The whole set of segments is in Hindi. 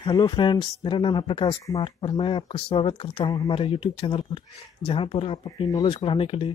हेलो फ्रेंड्स मेरा नाम है प्रकाश कुमार और मैं आपका स्वागत करता हूँ हमारे यूट्यूब चैनल पर, जहाँ पर आप अपनी नॉलेज बढ़ाने के लिए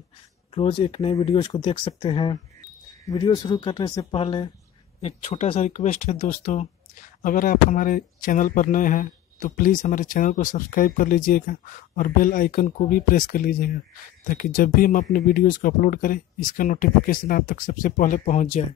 रोज़ एक नए वीडियोज़ को देख सकते हैं। वीडियो शुरू करने से पहले एक छोटा सा रिक्वेस्ट है दोस्तों। अगर आप हमारे चैनल पर नए हैं तो प्लीज़ हमारे चैनल को सब्सक्राइब कर लीजिएगा और बेल आइकन को भी प्रेस कर लीजिएगा, ताकि जब भी हम अपने वीडियोज़ को अपलोड करें, इसका नोटिफिकेशन आप तक सबसे पहले पहुँच जाए।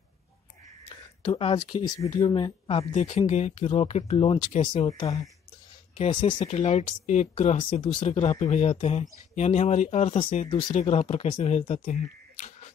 तो आज की इस वीडियो में आप देखेंगे कि रॉकेट लॉन्च कैसे होता है। कैसे सैटेलाइट्स एक ग्रह से दूसरे ग्रह पर भेजाते हैं, यानी हमारी अर्थ से दूसरे ग्रह पर कैसे भेज जाते हैं।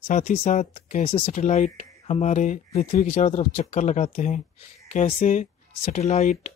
साथ ही साथ कैसे सैटेलाइट हमारे पृथ्वी की चारों तरफ़ चक्कर लगाते हैं, कैसे सैटेलाइट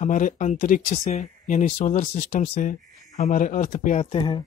हमारे अंतरिक्ष से, यानी सोलर सिस्टम से हमारे अर्थ पे आते हैं।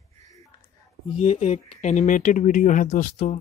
ये एक एनिमेटेड वीडियो है दोस्तों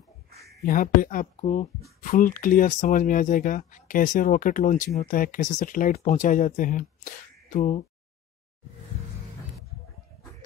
यहाँ पे आपको फुल क्लियर समझ में आ जाएगा कैसे रॉकेट लॉन्चिंग होता है, कैसे सेटेलाइट पहुँचाए जाते हैं। तो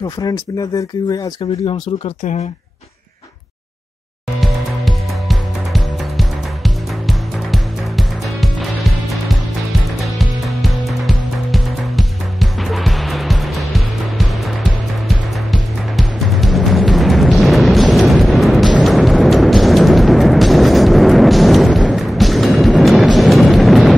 तो फ्रेंड्स बिना देर के हुए आज का वीडियो हम शुरू करते हैं।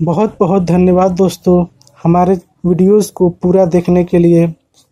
बहुत बहुत धन्यवाद दोस्तों। हमारे वीडियोस को पूरा देखने के लिए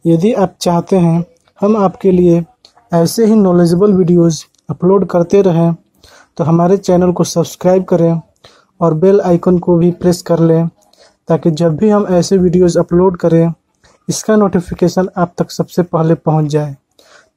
यदि आप चाहते हैं, हम आपके लिए ऐसे ही नॉलेजेबल वीडियोस अपलोड करते रहें तो हमारे चैनल को सब्सक्राइब करें और बेल आइकन को भी प्रेस कर लें, ताकि जब भी हम ऐसे वीडियोस अपलोड करें, इसका नोटिफिकेशन आप तक सबसे पहले पहुँच जाए।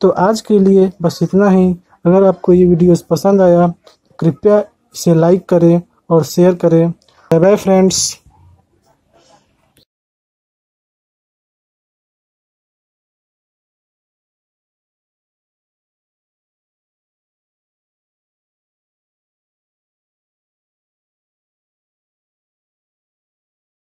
तो आज के लिए बस इतना ही। अगर आपको ये वीडियोस पसंद आया तो कृपया इसे लाइक करें और शेयर करें। bye bye friends.